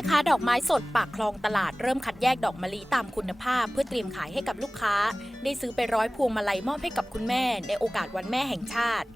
ม่ค้าดอกไม้สดปากคลองตลาดเริ่มคัดแยกดอกมะลิตามคุณภาพ เพื่อเตรียมขายให้กับลูกค้า ได้ซื้อไปร้อยพวงมาลัยมอบให้กับคุณแม่ ในโอกาสวันแม่แห่งชาติ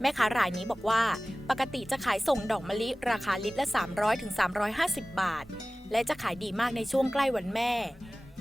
แม่ค้ารายนี้บอกว่า ปกติจะขายส่งดอกมะลิราคาลิตรละ 300ถึง350 บาท และจะขายดีมากในช่วงใกล้วันแม่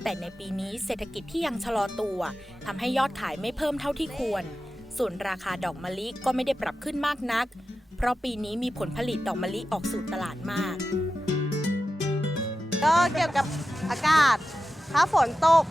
แต่ในปีนี้เศรษฐกิจที่ยังชะลอตัวทำให้ยอดขายไม่เพิ่มเท่าที่ควร ส่วนราคาดอกมะลิก็ไม่ได้ปรับขึ้นมากนัก เพราะปีนี้มีผลผลิตดอกมะลิออกสู่ตลาดมาก เกี่ยวกับอากาศ ถ้าฝนตก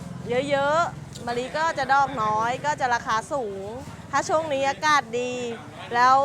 เยอะๆมะลิก็จะดอกน้อยก็จะราคาสูง ถ้าช่วงนี้อากาศดี แล้ว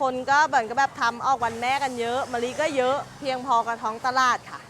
คนก็เหมือนกับแบบทำออกวันแม่กันเยอะมะลิก็เยอะเพียงพอกับท้องตลาดค่ะ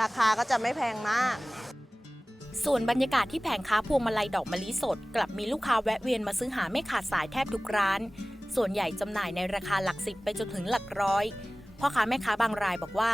ราคาก็จะไม่แพงมากส่วนบรรยากาศที่แผงค้าพวงมาลัยดอกมะลิสด กลับมีลูกค้าแวะเวียนมาซื้อหาไม่ขาดสายแทบทุกร้าน ส่วนใหญ่จำหน่ายในราคาหลักสิบไปจนถึงหลักร้อย พ่อค้าแม่ค้าบางรายบอกว่า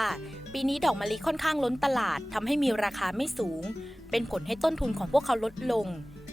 ปีนี้ดอกมะลิค่อนข้างล้นตลาดทำให้มีราคาไม่สูง เป็นผลให้ต้นทุนของพวกเขาลดลง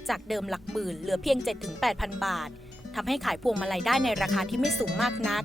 จากเดิมหลักหมื่นเหลือเพียง 7-8,000 บาททำให้ขายพวงมาลัยได้ในราคาที่ไม่สูงมากนัก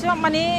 ช่วงมานี้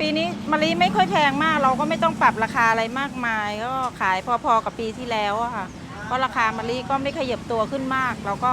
ปีนี้มะลิไม่ค่อยแพงมาก เราก็ไม่ต้องปรับราคาอะไรมากมาย ก็ขายพอๆกับปีที่แล้วอะค่ะเพราะราคามะลิก็ไม่ขยับตัวขึ้นมากเราก็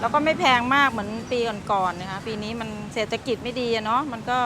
เราก็ไม่แพงมากเหมือนปีก่อนๆนะคะปีนี้มันเศรษฐกิจไม่ดีอะเนาะมันก็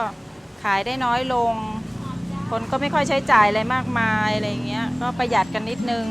ขายได้น้อยลง คนก็ไม่ค่อยใช้จ่ายอะไรมากมายอะไรอย่างเงี้ยก็ประหยัดกันนิดนึง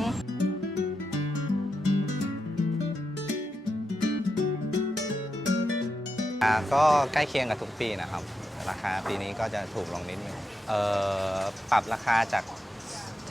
อ่าก็ใกล้เคียงกับทุกปีนะครับ ราคาปีนี้ก็จะถูกลงนิดนึงเอ่อปรับราคาจาก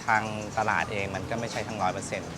ทางตลาดเองมันก็ไม่ใช่ทั้งร้อยเปอร์เซ็นต์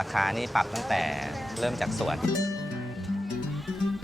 ราคานี่ปรับตั้งแต่เริ่มจากสวน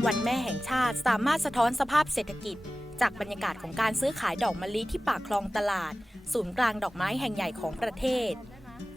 วันแม่แห่งชาติสามารถสะท้อนสภาพเศรษฐกิจ จากบรรยากาศของการซื้อขายดอกมะลิที่ปากคลองตลาด ศูนย์กลางดอกไม้แห่งใหญ่ของประเทศ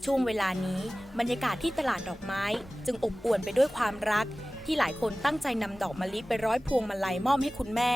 ช่วงเวลานี้บรรยากาศที่ตลาดดอกไม้ จึงอบอวลไปด้วยความรัก ที่หลายคนตั้งใจนำดอกมะลิไปร้อยพวงมาลัยมอบให้คุณแม่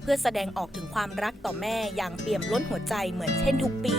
เพื่อแสดงออกถึงความรักต่อแม่อย่างเปี่ยมล้นหัวใจเหมือนเช่นทุกปี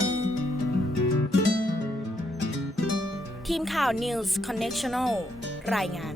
ทีมข่าว News Connectional รายงาน